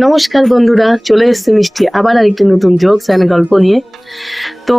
নমস্কার বন্ধুরা, চলে এসছে মিষ্টি আবার আরেকটি নতুন যোগ চ্যানেল গল্প নিয়ে। তো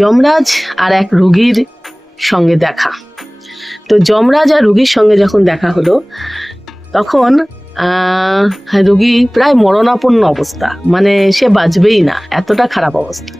যমরাজ আর এক রুগীর সঙ্গে দেখা। তো যমরাজ আর রুগীর সঙ্গে যখন দেখা হলো, তখন রুগী প্রায় মরণাপন্ন অবস্থা। মানে সে বাঁচবেই না, এতটা খারাপ অবস্থা।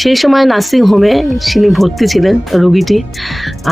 সেই সময় নার্সিং হোমে তিনি ভর্তি ছিলেন রুগীটি,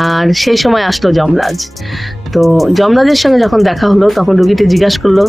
আর সেই সময় আসলো যমরাজ। তো যমরাজের সঙ্গে যখন দেখা হলো, তখন রুগীটি জিজ্ঞাসা করল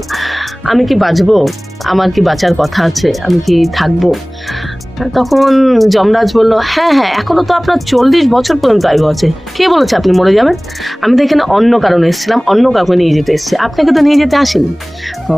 আমি কি বাঁচবো? আমার কি বাঁচার কথা আছে? আমি কি থাকব? তখন যমরাজ বলল হ্যাঁ হ্যাঁ এখনও তো আপনার চল্লিশ বছর পর্যন্ত আয়ু আছে। কে বলেছে আপনি মরে যাবেন? আমি তো এখানে অন্য কারণে এসেছিলাম, অন্য কাউকে নিয়ে যেতে এসেছি। আপনাকে তো নিয়ে যেতে আসেনি। তো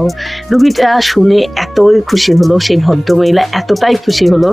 রুগীটা শুনে এতই খুশি হলো, সেই ভদ্রমহিলা এতটাই খুশি হলো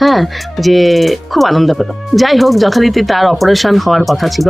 হ্যাঁ যে খুব আনন্দ পেল। যাই হোক, যথারীতি তার অপারেশন হওয়ার কথা ছিল।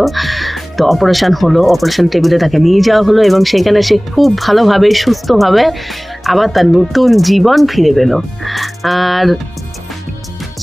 তো অপারেশন হলো, অপারেশন টেবিলে তাকে নিয়ে যাওয়া হলো এবং সেখানে সে খুব ভালোভাবে, সুস্থভাবে আবার তার নতুন জীবন ফিরে পেল। আর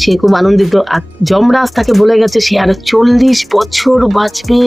সে খুব আনন্দিত। আর যমরাজ তাকে বলে গেছে সে আর চল্লিশ বছর বাঁচবে।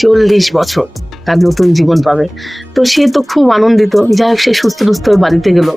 চল্লিশ বছর তার নতুন জীবন পাবে। তো সে তো খুব আনন্দিত। যাই হোক, সে সুস্থ সুস্থ বাড়িতে গেল।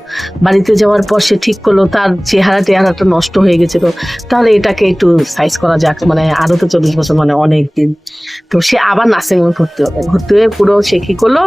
বাড়িতে যাওয়ার পর সে ঠিক করল, তার চেহারা টেহারাটা নষ্ট হয়ে গেছিল। তাহলে এটাকে একটু সাইজ করা যাক মানে আরও তো চল্লিশ বছর মানে অনেক দিন। তো সে আবার নার্সিং হোমে ভর্তি হবে। ভর্তি হয়ে পুরো সে কি করল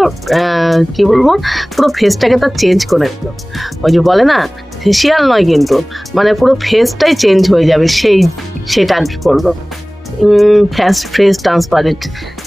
কি বলব, পুরো ফেসটাকে তার চেঞ্জ করে দিল। ওই যে বলে না ফেসিয়াল নয় কিন্তু মানে পুরো ফেসটাই চেঞ্জ হয়ে যাবে, সেই, সেটা আর কি করল ফ্যাস ফ্রেস ট্রান্সপারেন্ট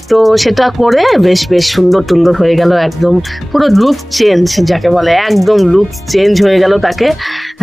তো সেটা করে বেশ বেশ সুন্দর টুন্দর হয়ে গেল একদম। পুরো লুক চেঞ্জ যাকে বলে, একদম লুক চেঞ্জ হয়ে গেল তাকে।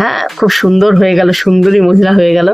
হ্যাঁ খুব সুন্দর হয়ে গেল, সুন্দরী মহিলা হয়ে গেল।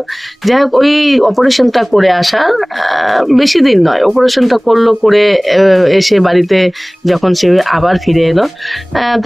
যাই হোক, ওই অপারেশনটা করে আসার বেশি দিন নয় অপারেশনটা করল করে এসে বাড়িতে যখন সে আবার ফিরে এলো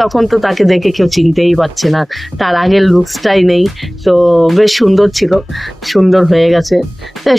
তখন তো তাকে দেখে কেউ চিনতেই পারছে না। তার আগের লুকসটাই নেই, তো বেশ সুন্দর ছিল, সুন্দর হয়ে গেছে।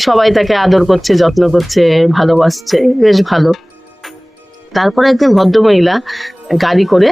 সবাই তাকে আদর করছে, যত্ন করছে, ভালোবাসছে, বেশ ভালো। তারপরে একদিন ভদ্রমহিলা গাড়ি করে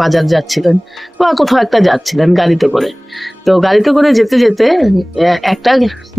বাজার যাচ্ছিলেন বা কোথাও একটা যাচ্ছিলেন গাড়িতে করে। তো গাড়িতে করে যেতে যেতে একটা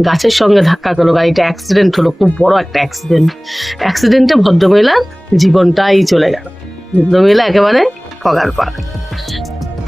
গাছের সঙ্গে ধাক্কা গেলো গাড়িটা অ্যাক্সিডেন্ট হলো, খুব বড় একটা অ্যাক্সিডেন্ট অ্যাক্সিডেন্টে ভদ্রমহিলার জীবনটাই চলে গেল। ভদ্রমহিলা একেবারে পগার পার।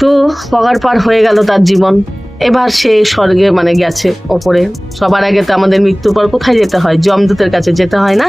তো পগার পার হয়ে গেল তার জীবন। এবার সে স্বর্গে মানে গেছে ওপরে। সবার আগে তো আমাদের মৃত্যুর পর কোথায় যেতে হয়? যমদূতের কাছে যেতে হয় না?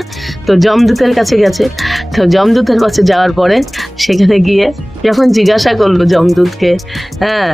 তো যমদূতের কাছে গেছে। তো যমদূতের কাছে যাওয়ার পরে সেখানে গিয়ে যখন জিজ্ঞাসা করল যমদূতকে হ্যাঁ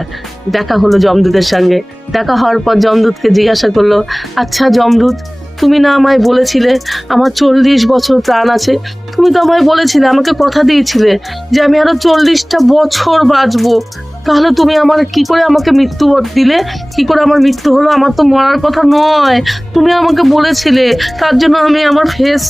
দেখা হলো যমদূতের সঙ্গে। দেখা হওয়ার পর যমদূতকে জিজ্ঞাসা করল আচ্ছা যমদূত, তুমি না আমায় বলেছিলে? আমার চল্লিশ বছর প্রাণ আছে। তুমি তো আমায় বলেছিলে, আমাকে কথা দিয়েছিলে যে আমি আরও চল্লিশটা বছর বাঁচবো। তাহলে তুমি আমার কি করে আমাকে মৃত্যু দিলে? কি করে আমার মৃত্যু হলো? আমার তো মরার কথা নয়। তুমি আমাকে বলেছিলে, তার জন্য আমি আমার ফেস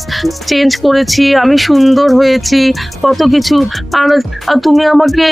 চেঞ্জ করেছি, আমি সুন্দর হয়েছি, কত কিছু। আর তুমি আমাকে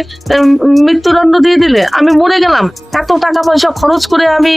মৃত্যুদণ্ড দিয়ে দিলে? আমি মরে গেলাম। এত টাকা পয়সা খরচ করে আমি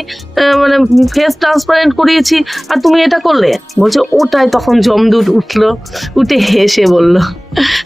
মানে ফেস ট্রান্সপারেন্ট করিয়েছি। আর তুমি এটা করলে? বলছে, ওটাই তখন জমদূত উঠল, উঠে হেসে বলল।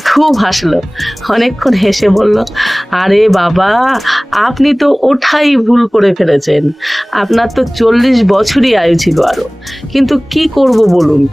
খুব হাসলো। অনেকক্ষণ হেসে বলল, আরে বাবা, আপনি তো ওঠাই ভুল করে ফেলেছেন। আপনার তো চল্লিশ বছরই আয়ু ছিল আরও। কিন্তু কি করব বলুন?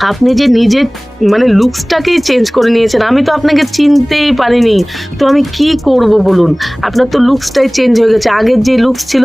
আপনি যে নিজের মানে লুকসটাকেই চেঞ্জ করে নিয়েছেন, আমি তো আপনাকে চিনতেই পারিনি। তো আমি কি করব বলুন? আপনার তো লুকসটাই চেঞ্জ হয়ে গেছে। আগের যে লুকস ছিল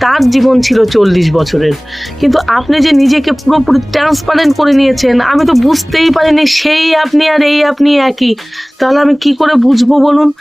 তার জীবন ছিল চল্লিশ বছরের। কিন্তু আপনি যে নিজেকে পুরোপুরি ট্রান্সপারেন্ট করে নিয়েছেন, আমি তো বুঝতেই পারিনি, সেই আপনি আর এই আপনি একই। তাহলে আমি কি করে বুঝব বলুন?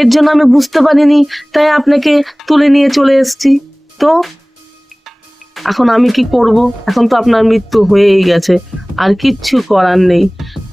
এর জন্য আমি বুঝতে পারিনি, তাই আপনাকে তুলে নিয়ে চলে এসেছি। তো এখন আমি কি করব? এখন তো আপনার মৃত্যু হয়েই গেছে। আর কিচ্ছু করার নেই।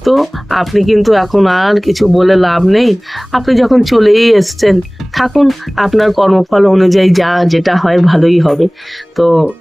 তো আপনি কিন্তু এখন আর কিছু বলে লাভ নেই। আপনি যখন চলেই এসছেন, থাকুন, আপনার কর্মফল অনুযায়ী যা যেটা হয় ভালোই হবে। তো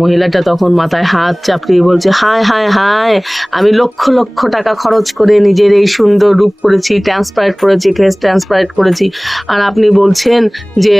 মহিলাটা তখন মাথায় হাত চাপড়িয়ে বলছে, হায় হায় হায়, আমি লক্ষ লক্ষ টাকা খরচ করে নিজের এই সুন্দর রূপ করেছি ট্রান্সপারেট করেছি ফেস ট্রান্সপারেট করেছি। আর আপনি বলছেন যে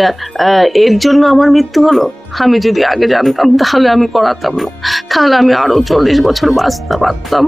এর জন্য আমার মৃত্যু হলো? আমি যদি আগে জানতাম, তাহলে আমি করাতাম না। তাহলে আমি আরও চল্লিশ বছর বাঁচতে পারতাম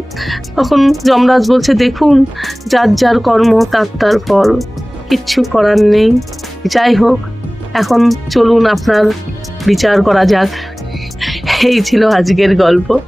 তখন যমরাজ বলছে, দেখুন, যার যার কর্ম, তার তার ফল, কিচ্ছু করার নেই। যাই হোক, এখন চলুন আপনার বিচার করা যাক। এই ছিল আজকের গল্প।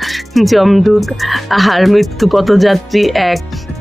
যমদূত আহার মৃত্যু, পথযাত্রী, এক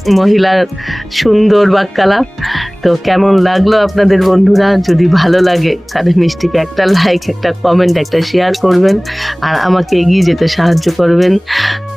মহিলার সুন্দর বাক্যালাপ। তো কেমন লাগল আপনাদের বন্ধুরা? যদি ভালো লাগে, তাহলে মিষ্টিকে একটা লাইক একটা কমেন্ট একটা শেয়ার করবেন। আর আমাকে এগিয়ে যেতে সাহায্য করবেন।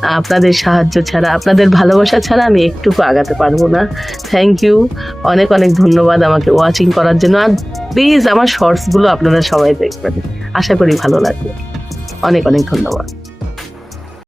আপনাদের সাহায্য ছাড়া, আপনাদের ভালোবাসা ছাড়া আমি একটুকু আগাতে পারব না। থ্যাংক ইউ অনেক অনেক ধন্যবাদ আমাকে ওয়াচিং করার জন্য। আর প্লিজ আমার শর্টসগুলো আপনারা সবাই দেখবেন। আশা করি ভালো লাগবে। অনেক অনেক ধন্যবাদ।